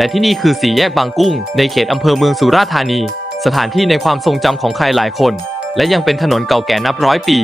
และที่นี่คือสี่แยกบางกุ้ง ในเขตอำเภอเมืองสุราษฎร์ธานี สถานที่ในความทรงจำของใครหลายคน และยังเป็นถนนเก่าแก่นับร้อยปี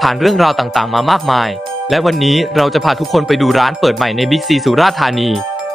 ผ่านเรื่องราวต่างๆ มามากมาย และวันนี้เราจะพาทุกคนไปดูร้านเปิดใหม่ในบิ๊กซีสุราษฎร์ธานี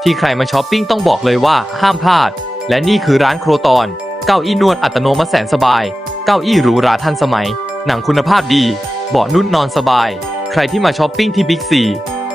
ที่ใครมาช้อปปิ้งต้องบอกเลยว่าห้ามพลาด และนี่คือร้านโครตอนเก้าอี้นวดอัตโนมัติแสนสบาย เก้าอี้หรูหราทันสมัย หนังคุณภาพดี เบาะนุ่นนอนสบาย ใครที่มาช้อปปิ้งที่บิ๊กซี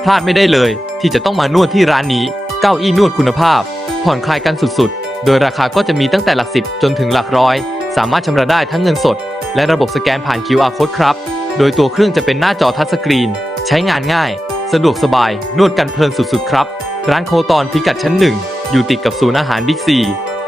พลาดไม่ได้เลย ที่จะต้องมานวดที่ร้านนี้ เก้าอี้นวดคุณภาพ ผ่อนคลายกันสุดๆ โดยราคาก็จะมีตั้งแต่หลักสิบจนถึงหลักร้อย สามารถชำระได้ทั้งเงินสด และระบบสแกนผ่าน QR code ครับ โดยตัวเครื่องจะเป็นหน้าจอทัชสกรีน ใช้งานง่าย สะดวกสบาย นวดกันเพลินสุดๆ ครับ ร้านโคตอนพิกัดชั้นหนึ่งอยู่ติดกับศูนย์อาหารบิ๊กซี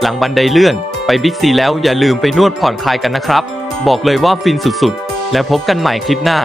หลังบันไดเลื่อน ไปบิ๊กซีแล้วอย่าลืมไปนวดผ่อนคลายกันนะครับ บอกเลยว่าฟินสุดๆ แล้วพบกันใหม่คลิปหน้า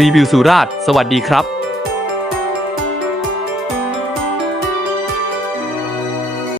รีวิวสุราษฎร์สวัสดีครับ